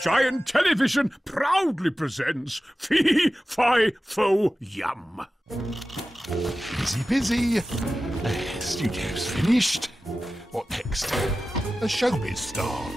Giant Television proudly presents Fee Fi Fo Yum. Busy, busy. Uh, studio's finished. What next? A showbiz star.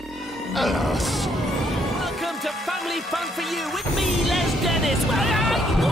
Us. Welcome to Family Fun for You with me, Les Dennis.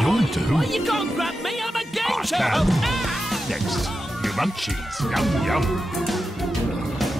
You'll do. Well, you can't grab me. I'm a game I show can. Ah! Next, humunchies. Yum, yum.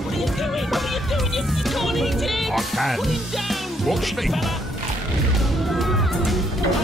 What are you doing? What are you doing? You, you can't eat it. I can. Put him down. Watch me. I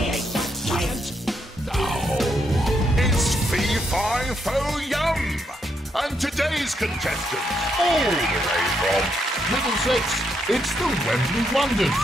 hate that giant. Oh, it's Fee Fi Fo Yum. And today's contestants, all the way from Middlesex, it's the Wembley Wonders.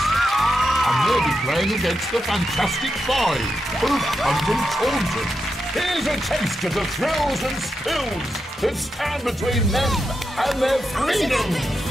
And they'll be playing against the Fantastic Five of London Taunton. Here's a taste of the thrills and spills that stand between them and their freedom.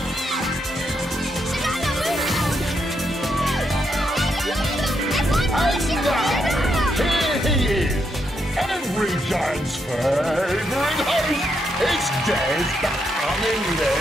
Every giant's favourite host. It's Des Becoming Les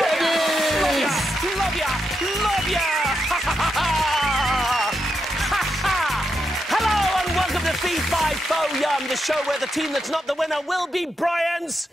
Dennis. Love ya! Love ya! Ha ha ha ha! Ha ha! Hello and welcome to Fee Fi Fo Yum, the show where the team that's not the winner will be Brian's.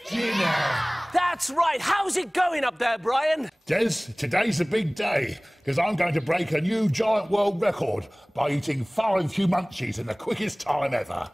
That's right. How's it going up there, Brian? Des, today's a big day because I'm going to break a new giant world record by eating five humunchies in the quickest time ever.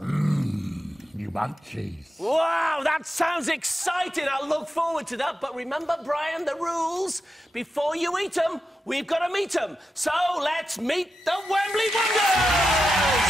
Mmm, humunchies. Wow, that sounds exciting. I look forward to that. But remember, Brian, the rules. Before you eat them, we've got to meet them. So let's meet the Wembley Wonders!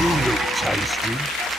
You look tasty.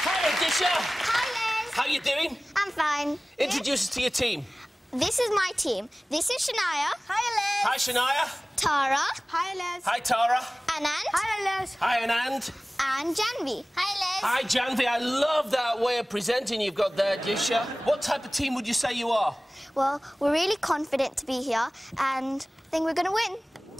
Hi, Disha. Hi, Les. How you doing? I'm fine. Introduce us to your team. This is my team. This is Shania. Hi, Les. Hi, Shania. Tara. Hi, Les. Hi, Tara. Anand. Hi, Les. Hi, Anand. And Janvi. Hi, Les. Hi, Janvi. I love that way of presenting you've got there, Disha. What type of team would you say you are? Well, we're really confident to be here and think we're going to win.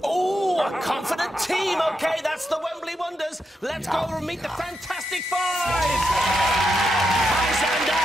Oh, a confident team. Okay, that's the Wembley Wonders. Let's go and meet the Fantastic Five. Hi, Xander.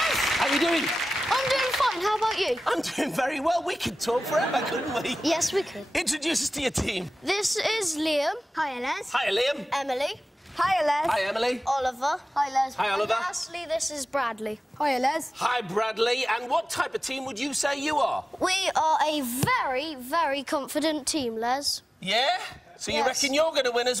How are you doing? I'm doing fine. How about you? I'm doing very well. We could talk forever, couldn't we? Yes, we could. Introduce us to your team. This is Liam. Hi, Les. Hi, Liam. Emily. Hi, Les. Hi, Emily. Oliver. Hi, Les. Hi, Oliver. And lastly, this is Bradley. Hi, Les. Hi, Bradley. And what type of team would you say you are? We are a very, very confident team, Les. Yeah? So you Yes. reckon you're going to win as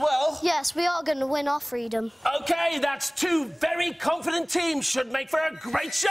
well? Yes, we are going to win our freedom. Okay, that's two very confident teams. Should make for a great show.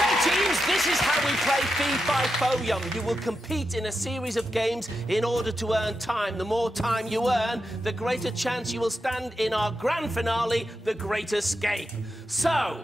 Okay, teams, this is how we play Fee Fi Fo Yum. You will compete in a series of games in order to earn time. The more time you earn, the greater chance you will stand in our grand finale, The Great Escape. So,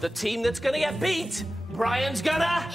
the team that's going to get beat, Brian's gonna.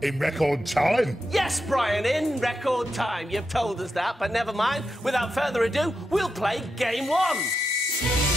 In record time. Yes, Brian, in record time. You've told us that, but never mind. Without further ado, we'll play game one.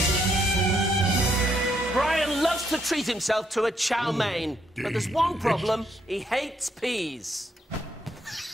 Brian loves to treat himself to a chow mein, but there's one problem he hates peas.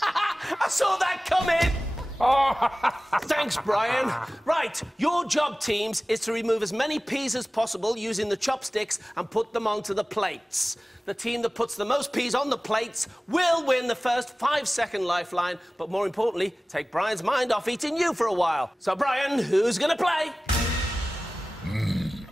I saw that coming! Thanks, Brian. Right, your job, teams, is to remove as many peas as possible using the chopsticks and put them onto the plates. The team that puts the most peas on the plates will win the first five second lifeline, but more importantly, take Brian's mind off eating you for a while. So, Brian, who's gonna play?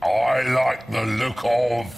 I like the look of.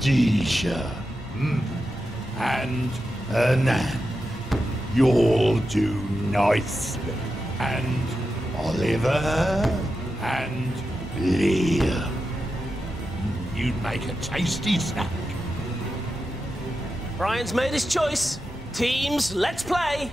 Disha mm, and Anand. You'll do nicely. And Oliver and Liam. You'd make a tasty snack. Brian's made his choice. Teams, let's play.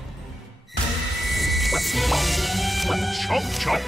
Chop, chop.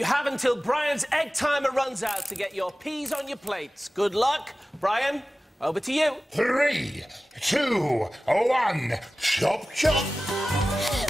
You have until Brian's egg timer runs out to get your peas on your plates. Good luck. Brian, over to you. Three, two, one. Chop, chop.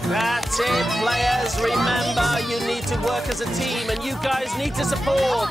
That's it, players. Remember, you need to work as a team and you guys need to support.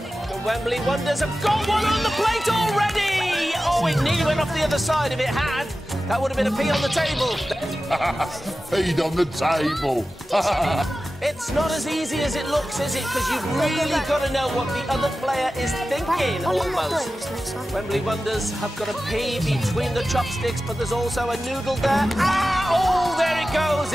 the Wembley Wonders have got one on the plate already. Oh, it nearly went off the other side. If it had, that would have been a pea on the table. Feed on the table. It's not as easy as it looks, is it? Because you've really got to know what the other player is thinking. in, Ollie, I'm not almost. doing this next time. Wembley Wonders have got a pea between the chopsticks, but there's also a noodle there. Ah! Oh, there it goes.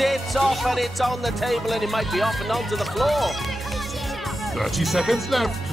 It's off and it's on the table, and it might be off and onto the floor. 30 seconds left.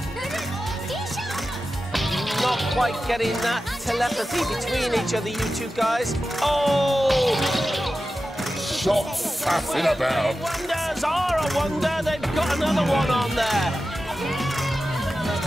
Not quite getting that telepathy between each other, you two guys. Oh! Stop faffing about. Wonders are a wonder. They've got another one on there.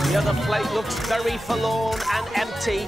The other plate looks very forlorn and empty.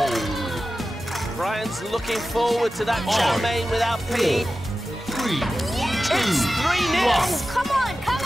Oh, Brian's looking forward to that chow Five, mein without Pete. three, It's 3 0. one. Come on, come on!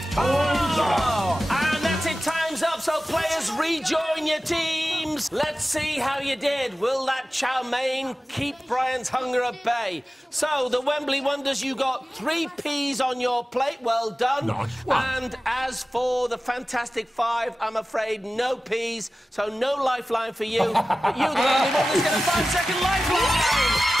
Oh, and that's it. Time's up. So players, rejoin your teams. Let's see how you did. Will that chow mein keep Brian's hunger at bay? So the Wembley Wonders, you got three peas on your plate. Well done. Nice. And as for the Fantastic Five, I'm afraid no peas, so no lifeline for you. but you, the Wembley Wonders, get a five-second lifeline.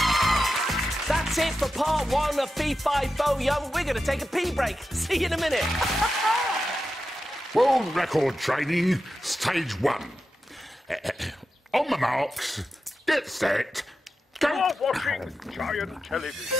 That's it for part one of Fee Fi Fo Yum. We're going to take a pee break. See you in a minute. World record training, stage one. Eh, eh, on the marks, get set, go. You're watching Giant Television.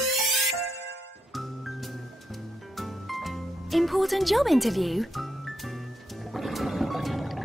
Important job interview?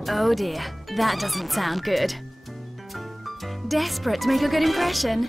Oh dear, that doesn't sound good. Desperate to make a good impression?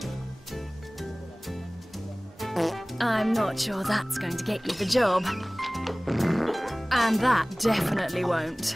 I'm not sure that's going to get you the job. And that definitely won't.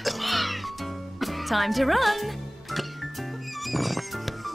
Time to run!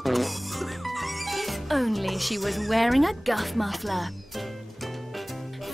If only she was wearing a guff muffler.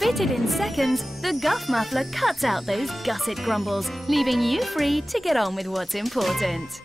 Fitted in seconds, the Guff Muffler cuts out those gusset grumbles, leaving you free to get on with what's important.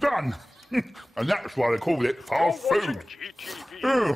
Done. And that's why they call it fast food.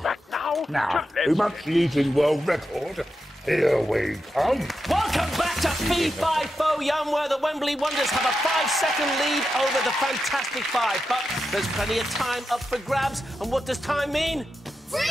Back now. Now, to Let's who wants the eating world record? Here we come. Welcome back to Fee Fi Fo Yum, where the Wembley Wonders have a five-second lead over the Fantastic Five. But there's plenty of time up for grabs. And what does time mean? Freedom.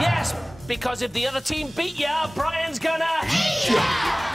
Yes, because if the other team beat ya, Brian's gonna hate ya.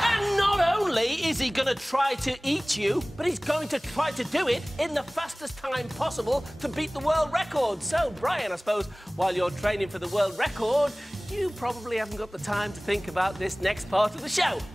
Only is he gonna try to eat you, but he's going to try to do it in the fastest time possible to beat the world record. So, Brian, I suppose while you're training for the world record, you probably haven't got the time to think about this next part of the show.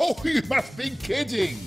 Oh, you must be kidding.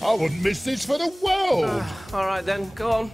I wouldn't miss this for the world. Ah, all right then, go on.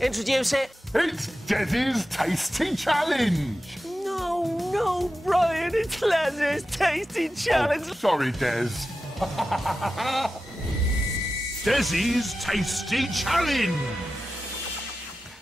Introduce it. It's Desi's Tasty Challenge. No, no, Brian, it's Leslie's Tasty oh, Challenge. Oh, Sorry, Des. Desi's Tasty Challenge.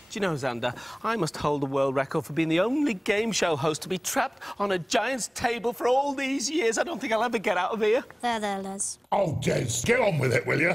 Do you know, Xander, I must hold the world record for being the only game show host to be trapped on a giant's table for all these years. I don't think I'll ever get out of here. There, there, Les. Oh, Des, get on with it, will you?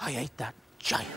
I ate that giant.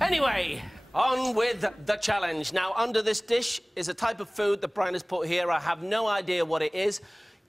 anyway, on with the challenge. Now, under this dish is a type of food that Brian has put here. I have no idea what it is.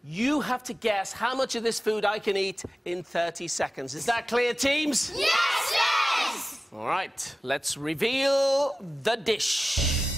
You have to guess how much of this food I can eat in 30 seconds. Is that clear, teams? Yes, yes! All right, let's reveal the dish.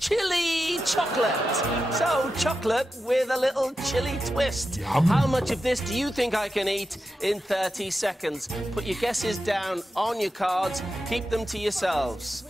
Chili chocolate. So, chocolate with a little chili twist. Yum. How much of this do you think I can eat in 30 seconds? Put your guesses down on your cards. Keep them to yourselves.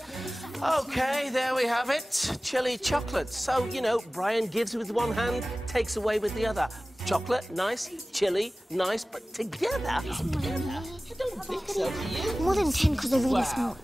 Okay, there we have it. Chili chocolate. So, you know, Brian gives with one hand, takes away with the other. Chocolate, nice. Chili, nice. But together, together, I don't think so, do? More than 10 because they're really Wow. small.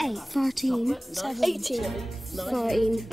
8, 13, 7, 18, 13.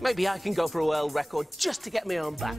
Maybe I can go for a world record just to get me on back.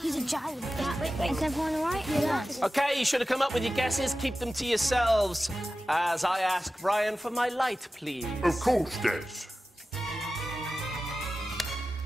He's a giant. Wait, wait, is everyone all right? Yeah. Okay, you should have come up with your guesses. Keep them to yourselves. As I ask Brian for my light, please. Of course, Des.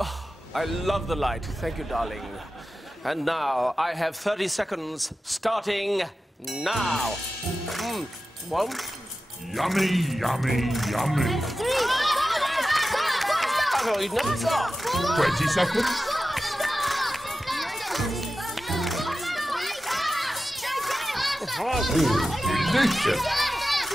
Oh, I love the light. Thank you, darling. And now I have 30 seconds starting now. Mm. One, Yummy, yummy, yummy. I've already done stop. 20 seconds. Ooh, delicious.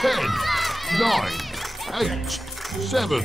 10, 9, eight, seven,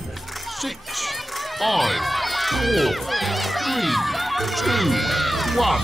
six, five, four, three, two, one.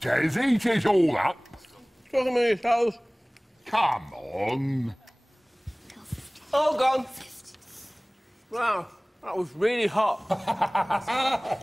Des, eat it all up. Look at me yourselves. Come on. All gone. Wow, that was really hot.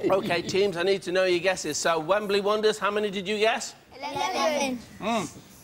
okay, teams, I need to know your guesses. So, Wembley Wonders, how many did you guess? 11. Hmm.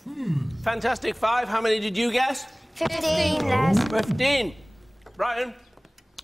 Hmm. Fantastic Five, how many did you guess? 15 less. 15. Brian,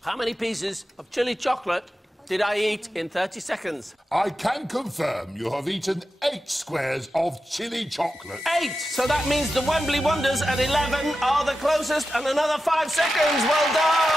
how many pieces of chili chocolate did I eat in 30 seconds? I can confirm you have eaten eight squares of chili chocolate. Eight. So that means the Wembley Wonders at 11 are the closest, and another five seconds. Well done.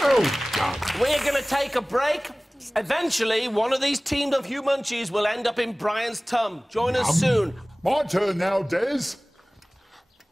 Well done. We're going to take a break. Eventually, one of these teams of humunchies will end up in Brian's tum. Join us soon. My turn now, Des.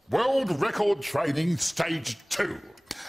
World record training stage two.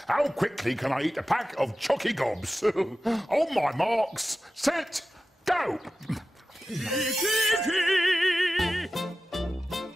How quickly can I eat a pack of chocky gobs? On my marks, set, go!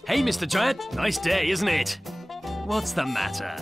Hey, Mr. Giant. Nice day, isn't it? What's the matter?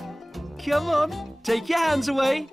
Come on, take your hands away.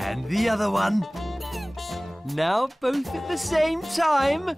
And the other one. Now both at the same time.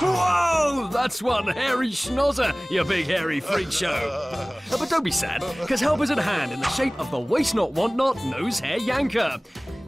Whoa! That's one hairy schnozzer, you big hairy freak show. But don't be sad, because help is at hand in the shape of the Waste Not Want Not Nose Hair Yanker.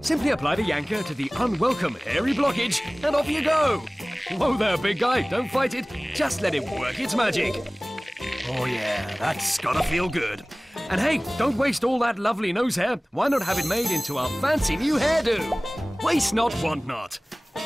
Simply apply the yanker to the unwelcome hairy blockage, and off you go. Whoa there, big guy, don't fight it, just let it work its magic. Oh yeah, that's gotta feel good. And hey, don't waste all that lovely nose hair. Why not have it made into our fancy new hairdo? Waste not, want not.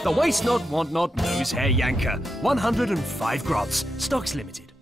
The Waste Not, Want Not Nose Hair Yanker. 105 grots. Stocks limited.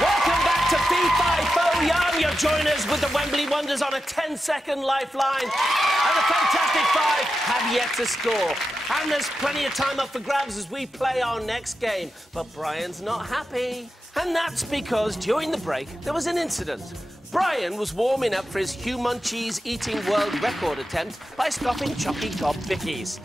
Welcome back to Fee Fi Fo Yum. You're joining us with the Wembley Wonders on a 10 second lifeline. And the Fantastic Five have yet to score. And there's plenty of time up for grabs as we play our next game. But Brian's not happy. And that's because during the break, there was an incident. Brian was warming up for his Hugh cheese eating world record attempt by scoffing Chocky Gob Bickies.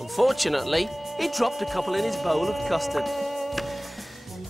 Unfortunately, he dropped a couple in his bowl of custard.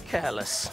Careless.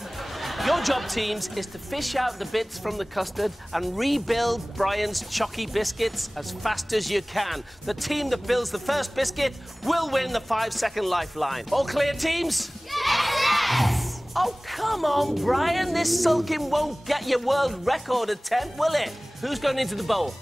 Your job, teams, is to fish out the bits from the custard and rebuild Brian's chalky biscuits as fast as you can. The team that builds the first biscuit will win the five-second lifeline. All clear, teams? Yes! Oh, come on, Brian. This sulking won't get your world record attempt, will it? Who's going into the bowl?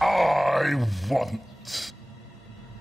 I want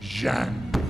Janvi.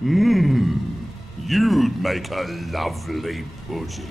Mmm, you'd make a lovely pudding.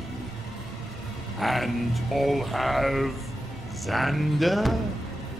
And I'll have Xander.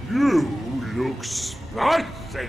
You look spicy.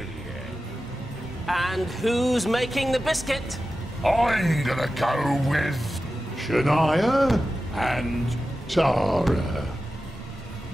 And who's making the biscuit? I'm gonna go with Shania and Tara.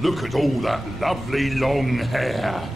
Look at all that lovely long hair.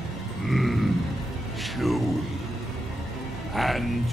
Mmm, chewy. And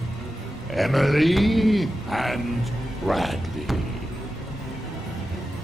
Emily and Bradley.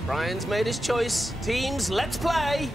Brian's made his choice. Teams, let's play.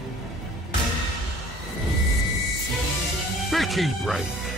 Vicky break.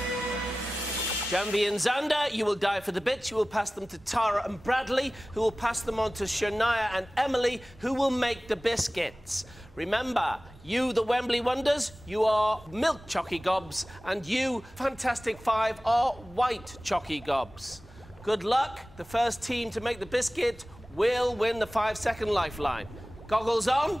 Janvi and Xander, you will die for the bits. You will pass them to Tara and Bradley, who will pass them on to Shania and Emily, who will make the biscuits. Remember, you, the Wembley Wonders, you are milk chocky gobs, and you, Fantastic Five, are white chocky gobs. Good luck. The first team to make the biscuit will win the five-second lifeline. Goggles on.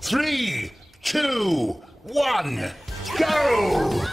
Three, two, one, go!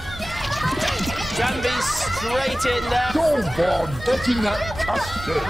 Janvi straight in there. Go on, get in that custard.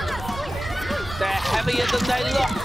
They're heavier than they look.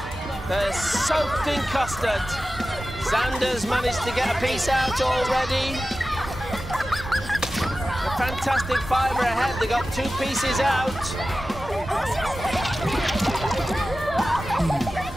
They're soaked in custard. Xander's managed to get a piece out already. The Fantastic Five are ahead. They got two pieces out.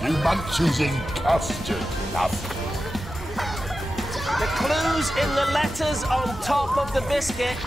You munches in custard, love. Clues in the letters on top of the biscuit.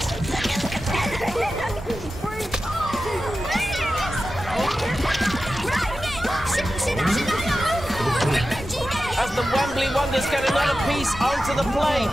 As the Wembley Wonders get another piece onto the plate.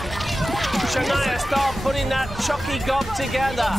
Shania start putting that chocky gob together.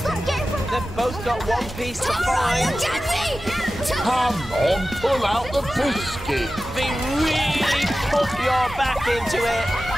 Stop getting from they've both got one piece to find. Come on, pull out the biscuit. Be really put your back into it.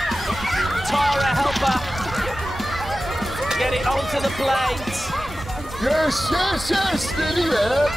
Tara, help her. Get it onto the plate. Yes, yes, yes, steady there.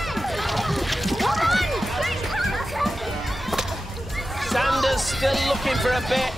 Xander's still looking for a bit.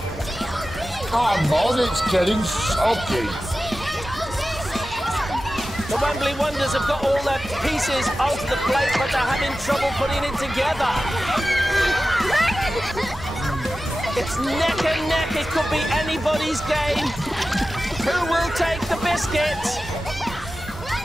Come on, it's getting soggy. The Wembley Wonders have got all their pieces onto the plate, but they're having trouble putting it together. It's neck and neck. It could be anybody's game. Who will take the biscuit?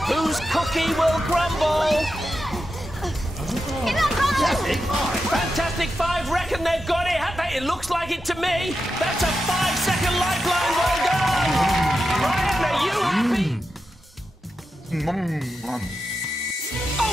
Whose cookie will crumble? Fantastic Five reckon they've got it. It looks like it to me. That's a five-second lifeline. Well done. Brian, are you happy? Oh,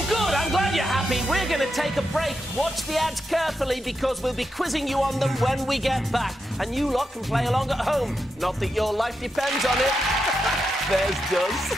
good. I'm glad you're happy. We're going to take a break. Watch the ads carefully because we'll be quizzing you on them when we get back. And you lot can play along at home. Not that your life depends on it. There's does.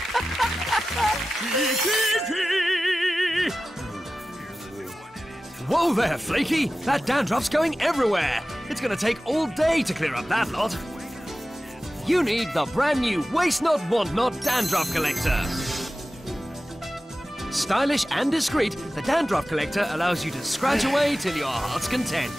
Whoa there, Flaky! That dandruff's going everywhere! It's gonna take all day to clear up that lot. You need the brand new Waste Not Want Not Dandruff Collector. Stylish and discreet, the Dandruff Collector allows you to scratch away till your heart's content.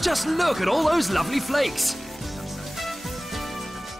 Just look at all those lovely flakes.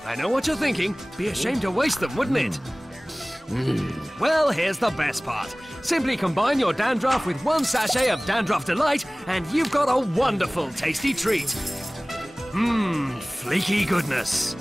I know what you're thinking. Be ashamed to waste them, wouldn't it? Well, here's the best part. Simply combine your dandruff with one sachet of Dandruff Delight, and you've got a wonderful, tasty treat. Mmm, flaky goodness.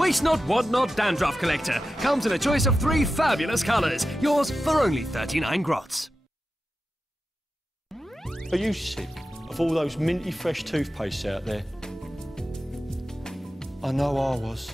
Waste Not, Want Not Dandruff Collector comes in a choice of three fabulous colours. Yours for only 39 grots. Are you sick of all those minty fresh toothpastes out there? I know I was.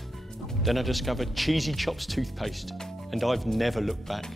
Then I discovered Cheesy Chops toothpaste, and I've never looked back.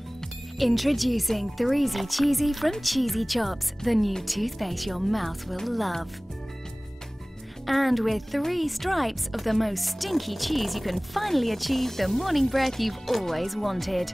Introducing Threezy Cheesy from Cheesy Chops, the new toothpaste your mouth will love. And with three stripes of the most stinky cheese, you can finally achieve the morning breath you've always wanted.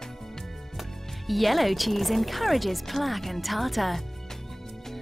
Yellow cheese encourages plaque and tartar.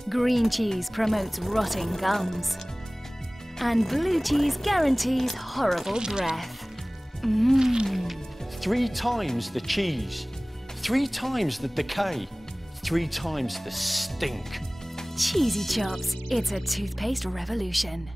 Green cheese promotes rotting gums. And blue cheese guarantees horrible breath. Mmm. Three times the cheese, three times the decay, three times the stink. Cheesy Chops. It's a toothpaste revolution.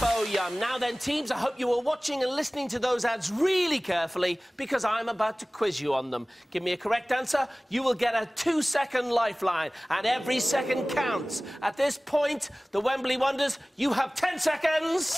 Fo Yum. Now then, teams, I hope you were watching and listening to those ads really carefully because I'm about to quiz you on them. Give me a correct answer, you will get a two-second lifeline, and every second counts. At this point, the Wembley Wonders, you have 10 seconds.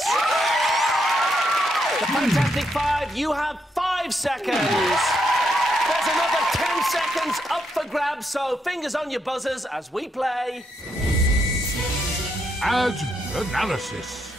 The Fantastic Five, you have five seconds. There's another 10 seconds up for grabs, so fingers on your buzzers as we play. Ad analysis.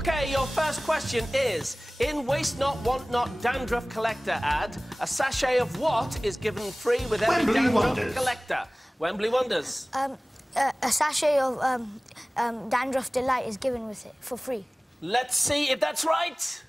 Okay, your first question is In Waste Not, Want Not Dandruff Collector ad, a sachet of what is given free with every Wembley Dandruff Wonders. Collector? Wembley Wonders. Um, a, a sachet of um, um, dandruff delight is given with it for free. Let's see if that's right.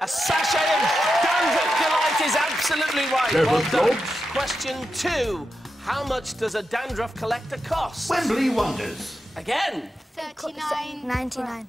A sachet of Dandruff Delight is absolutely right. Clever well done. dogs. Question two How much does a Dandruff Collector cost? Wembley Wonders. Again, 39. 99.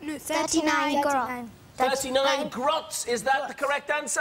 No, 39 gross. 39 grots. Is that the correct answer?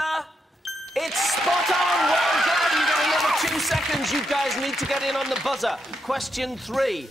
It's spot on. Well done. You've got another two seconds. You guys need to get in on the buzzer. Question three.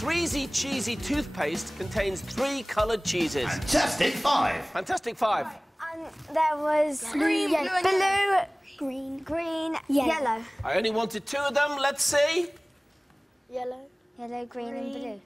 Threezy Cheesy toothpaste contains three coloured cheeses. Fantastic Five. Fantastic Five. And um, there was Green, yeah, blue and blue, green, green, yellow. I only wanted two of them. Let's see. Yellow, Yellow, green, and blue.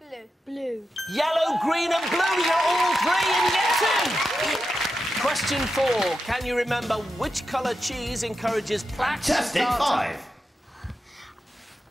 blue, blue. Yellow, green, and blue. You got all three, in you get. Question four. Can you remember which colour cheese encourages plaque? Fantastic tartar? Five.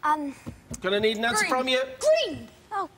Um, Gonna need an answer Green. from you. green. Oh,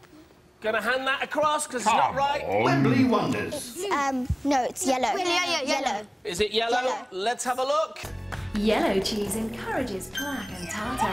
Gonna hand that across because it's not Come right. on. Wembley Wonders. Um, no, it's yellow. Yeah, yeah, yellow. Is it yellow? Yellow. Let's have a look. Yellow cheese encourages plaque and tartar.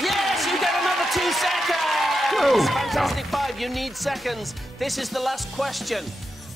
Yes, you get another two seconds. Oh, Fantastic Five, you need seconds. This is the last question.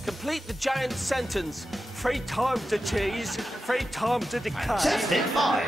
Complete the giant sentence. Three times the cheese, three times the decay. Contestant five.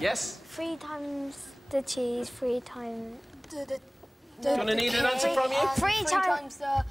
Yes? Three times the cheese, three times the. the Gonna need an answer from you? Three, times the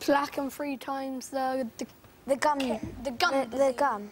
plaque and three times the the, the gum. The gum. The, the gum.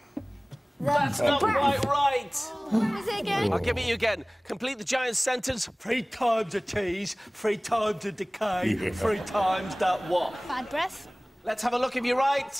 That's not quite right. What was it again? I'll give it you again. Complete the giant sentence. Three times the cheese, three times the decay, three times that what? Bad breath. Let's have a look if you're right.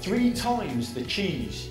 Three times the cheese.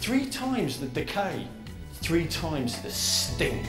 Three times the decay. Three times the stink.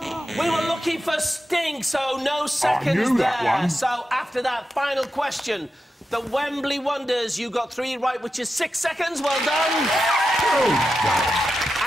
We were looking for stink, so no oh, seconds knew that there. one. So after that final question, the Wembley Wonders, you got three right, which is six seconds. Well done.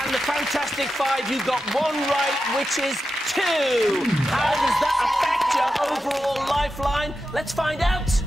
And the Fantastic Five, you got one right, which is two. How does that affect your overall lifeline? Let's find out.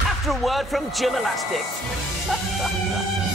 After a word from Jim Elastic.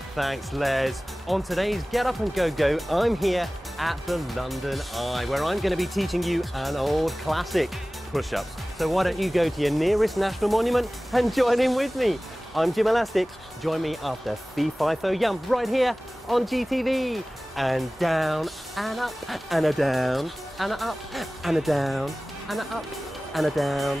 Thanks, Les. On today's Get Up and Go Go, I'm here at the London Eye, where I'm going to be teaching you an old classic, push-ups. So why don't you go to your nearest national monument and join in with me? I'm Jim Elastic. Join me after Fee Fi Fo Yum right here on GTV. And down and up and a down and a up and a down and a up and a down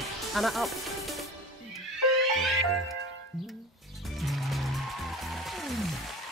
and a up.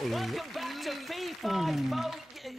Welcome back to Fee Fi Fo.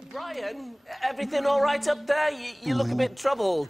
Brian, everything all right up there? You, you look a bit troubled.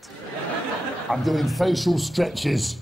I'm doing facial stretches.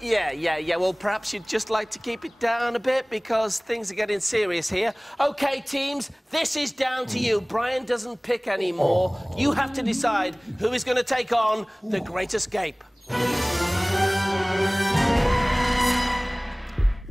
Yeah, yeah, yeah. Well, perhaps you'd just like to keep it down a bit because things are getting serious here. Okay, teams, this is down to you. Brian doesn't pick anymore. You have to decide who is going to take on the Great Escape.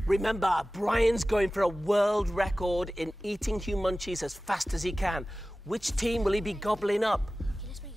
Remember, Brian's going for a world record in eating humunchies as fast as he can. Which team will he be gobbling up?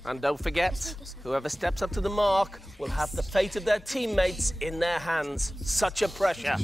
And don't forget, whoever steps up to the mark will have the fate of their teammates in their hands. Such a pressure.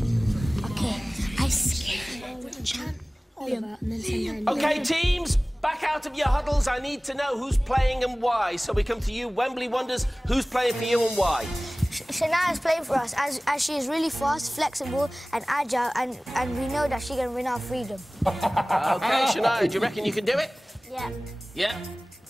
Okay, I scan the champion and then send down. Okay, teams, back out of your huddles. I need to know who's playing and why. So we come to you, Wembley Wonders. Who's playing for you and why? Shania is playing for us as, as she is really fast, flexible, and agile, and, and we know that she can win our freedom. Okay, Shania, do you reckon you can do it? Yeah. Yeah,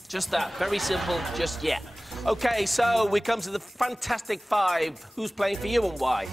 just that. Very simple, just yeah. Okay, so we come to the Fantastic Five. Who's playing for you and why?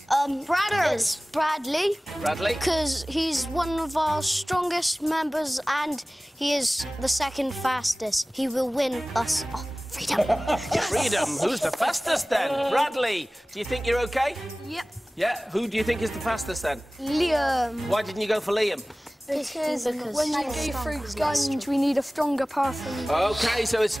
Um, Brothers. Bradley, Bradley? because he's one of our strongest members and he is the second fastest. He will win us our freedom. Freedom. Who's the fastest then? Bradley, do you think you're okay? Yep. Yeah, who do you think is the fastest then? Liam. Why didn't you go for Liam? Because, Because when you go through strong. guns, we need a stronger person. Okay, so it's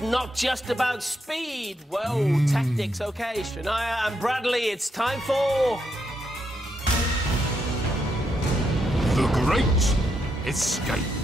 not just about speed. Whoa, tactics. Okay, Shania and Bradley, it's time for. The Great Escape.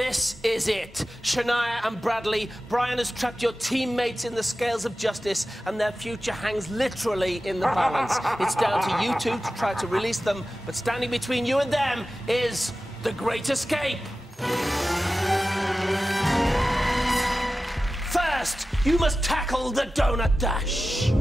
This is it. Shania and Bradley, Brian has trapped your teammates in the scales of justice, and their future hangs literally in the balance. it's down to you two to try to release them, but standing between you and them is the Great Escape. First, you must tackle the donut dash.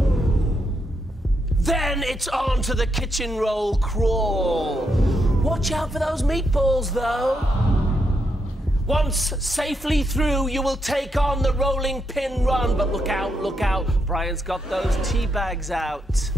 Then it's on to the kitchen roll crawl. Watch out for those meatballs, though. Once safely through, you will take on the rolling pin run. But look out, look out. Brian's got those tea bags out.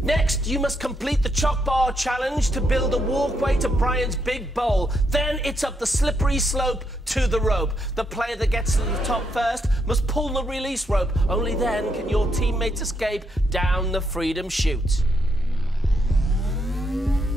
Next, you must complete the chalk bar challenge to build a walkway to Brian's big bowl. Then it's up the slippery slope to the rope. The player that gets to the top first must pull the release rope. Only then can your teammates escape down the freedom chute.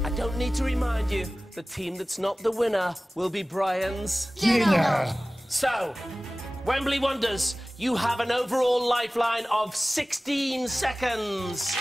I don't need to remind you, the team that's not the winner will be Brian's. Dinner. So, Wembley Wonders, you have an overall lifeline of 16 seconds.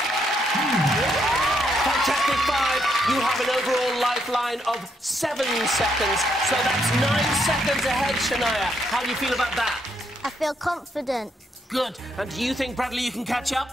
Fantastic Five, you have an overall lifeline of seven seconds. So that's nine seconds ahead, Shania. How do you feel about that? I feel confident Good. And do you think, Bradley, you can catch up?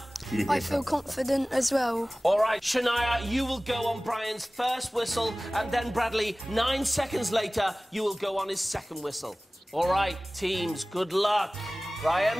I feel confident as well. All right, Shania, you will go on Brian's first whistle, and then Bradley, nine seconds later, you will go on his second whistle. All right, teams, good luck. Brian?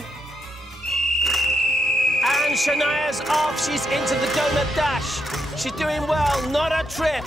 And Shania's off. She's into the donut dash. She's doing well, not a trip.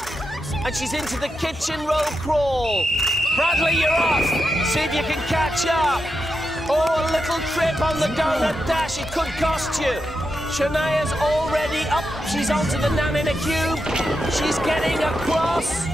And she's into the kitchen roll crawl. Bradley, you're off. See if you can catch up. Oh, a little trip on the donut dash. It could cost you. Shania's already up. She's onto the nan in a cube. She's getting across.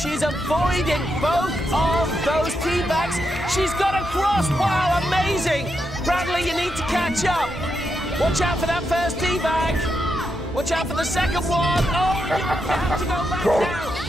She's avoiding both of those tea bags. She's got across. Wow, amazing. Bradley, you need to catch up. Watch out for that first tea bag. Watch out for the second one. Oh, you have to go back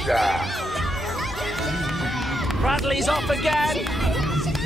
down. Bradley's off again.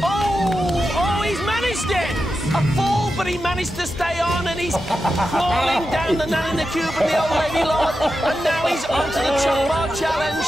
Oh, oh, he's managed it. A fall, but he managed to stay on, and he's crawling down the nan in the cube and the old lady lord. And now he's onto the chop bar challenge.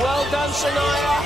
Well done, Shania.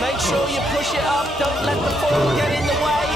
Make sure you push it up. Don't let the foil get in the way.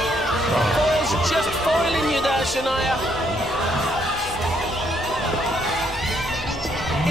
Foil's just foiling you there, Shania.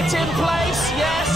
It's in place, yes.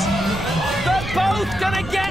They're both gonna get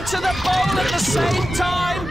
into the bowl at the same time.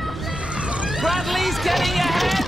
Bradley's getting ahead,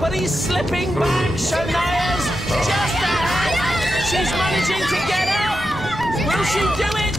but he's slipping back. Shania's just ahead. She's managing to get out. Will she do it?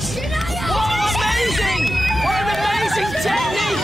Oh, amazing! What an amazing technique!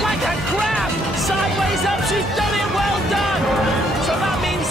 Like a crab, sideways up. She's done it. Well done. So that means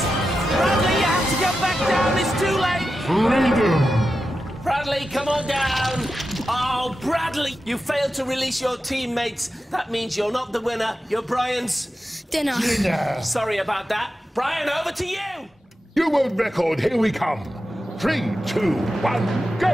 Bradley, you have to go back down. It's too late. Freedom! Bradley, come on down. Oh, Bradley, you failed to release your teammates. That means you're not the winner. You're Brian's Dinner. Dinner! Sorry about that. Brian, over to you. New world record, here we come. Three, two, one, go!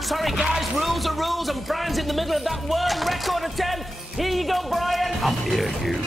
Sorry, guys, rules are rules, and Brian's in the middle of that world record attempt. Here you go, Brian. Up here, you.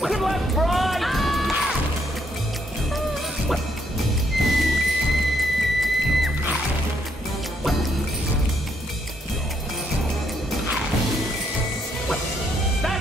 Good luck, Brian. That's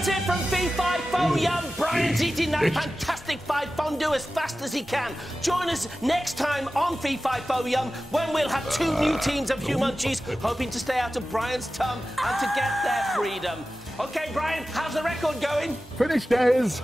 it from Fee Fi Fo Yum. Brian's eating that fantastic five fondue as fast as he can. Join us next time on Fee Fi Fo Yum when we'll have two new teams of humunchies hoping to stay out of Brian's tum and to get their freedom. Okay, Brian, how's the record going? Finished, Des.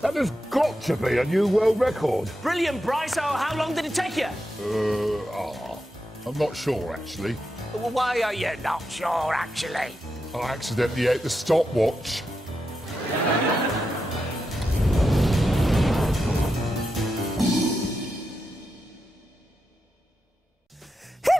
That has got to be a new world record. Brilliant, Bryce. So how long did it take you? Uh, ah, I'm not sure, actually. Why are you not sure, actually? I accidentally ate the stopwatch.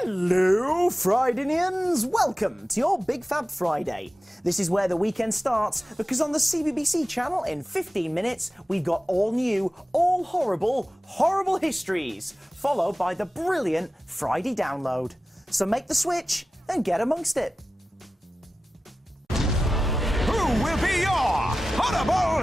Hello, Friday-nians! Welcome to your Big Fab Friday. This is where the weekend starts because on the CBBC channel in 15 minutes we've got all new, all horrible, horrible histories, followed by the brilliant Friday download. So make the switch and get amongst it.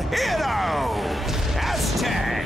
Hero? Hashtag.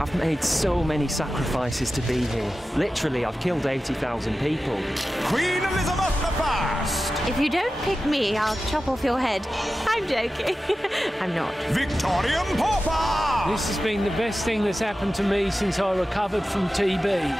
I've made so many sacrifices to be here. Literally, I've killed 80,000 people. Queen Elizabeth the First! If you don't pick me, I'll chop off your head. I'm joking. I'm not. Victorian Pauper. This has been the best thing that's happened to me since I recovered from TB.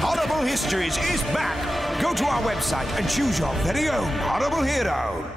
Horrible Histories is back. Go to our website and choose your very own horrible hero.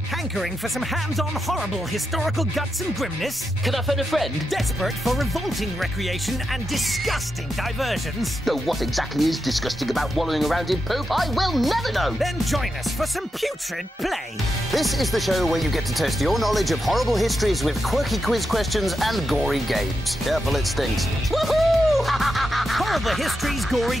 Hankering for some hands-on horrible historical guts and grimness? Can I phone a friend? Desperate for revolting recreation and disgusting diversions? Though what exactly is disgusting about wallowing around in poop, I will never know! Then join us for some putrid play. This is the show where you get to test your knowledge of horrible histories with quirky quiz questions and gory games. Careful, it stinks. Woohoo! horrible Histories, Gory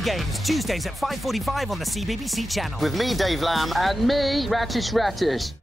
Games, Tuesdays at 5.45 on the CBBC channel. With me, Dave Lamb. And me, Rattus Rattus.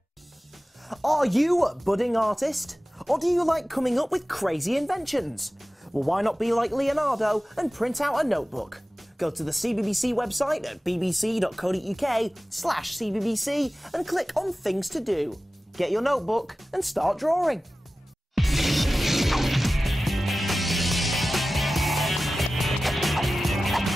Are you a budding artist? Or do you like coming up with crazy inventions? Well, why not be like Leonardo and print out a notebook? Go to the CBBC website at bbc.co.uk slash CBBC and click on Things to Do. Get your notebook and start drawing.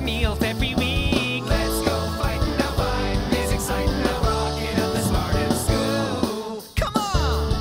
Feed us three square meals every week. Let's go fighting now, fight. It's exciting now, rocking at the Spartan school. Come on!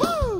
Woo!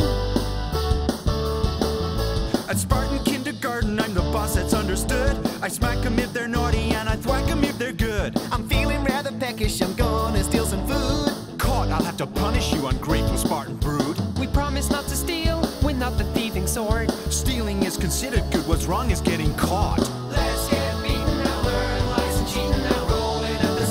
At Spartan kindergarten, I'm the boss that's understood. I smack 'em if they're naughty and I thwack 'em if they're good. I'm feeling rather peckish, I'm gonna steal some food. Caught, I'll have to punish you, ungrateful Spartan brood. We promise not to steal, we're not the thieving sort. Stealing is considered good, what's wrong is getting caught.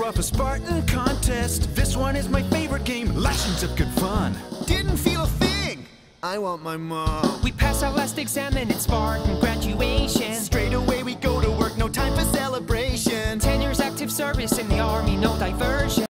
Leanest, a Spartan contest. This one is my favorite game, lashings of good fun. Didn't feel a thing. I want my mom. We pass our last exam and it's Spartan graduation. Straight away we go to work, no time for celebration. Ten years active service in the army, no diversion.